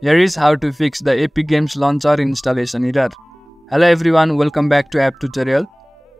Here is how to fix the Epic Games Launcher installation error. Hello everyone, welcome back to app tutorial.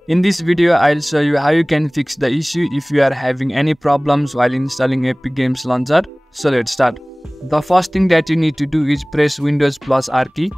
In this video, I'll show you how you can fix the issue if you are having any problems while installing Epic Games Launcher. So let's start. The first thing that you need to do is press Windows plus R key.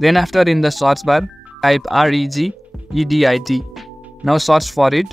Then after in the search bar, type R-E-G-E-D-I-T. Now search for it.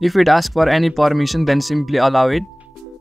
If it asks for any permission, then simply allow it.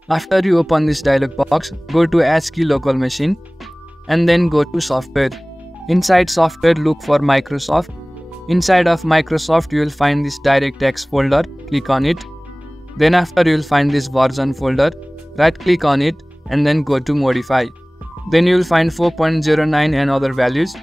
After you open this dialog box, go to HKEY local machine and then go to software. Inside software look for Microsoft. Inside of Microsoft you will find this DirectX folder, click on it. Then after you will find this version folder, right click on it and then go to modify. Then you will find 4.09 and other values.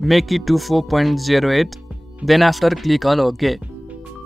Make it to 4.08. Then after click on OK.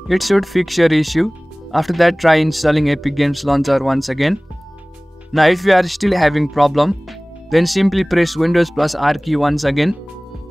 It should fix your issue. After that try installing Epic Games Launcher once again. Now if you are still having problem, then simply press Windows plus R key once again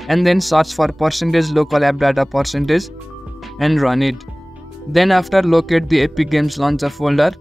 and then search for percentage local app data percentage and run it. Then after locate the Epic Games Launcher folder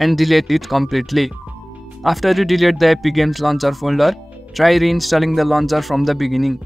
and delete it completely. After you delete the Epic Games Launcher folder, try reinstalling the launcher from the beginning.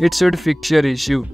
It should fix your issue.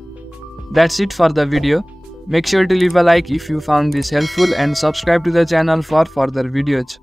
That's it for the video. Make sure to leave a like if you found this helpful and subscribe to the channel for further videos.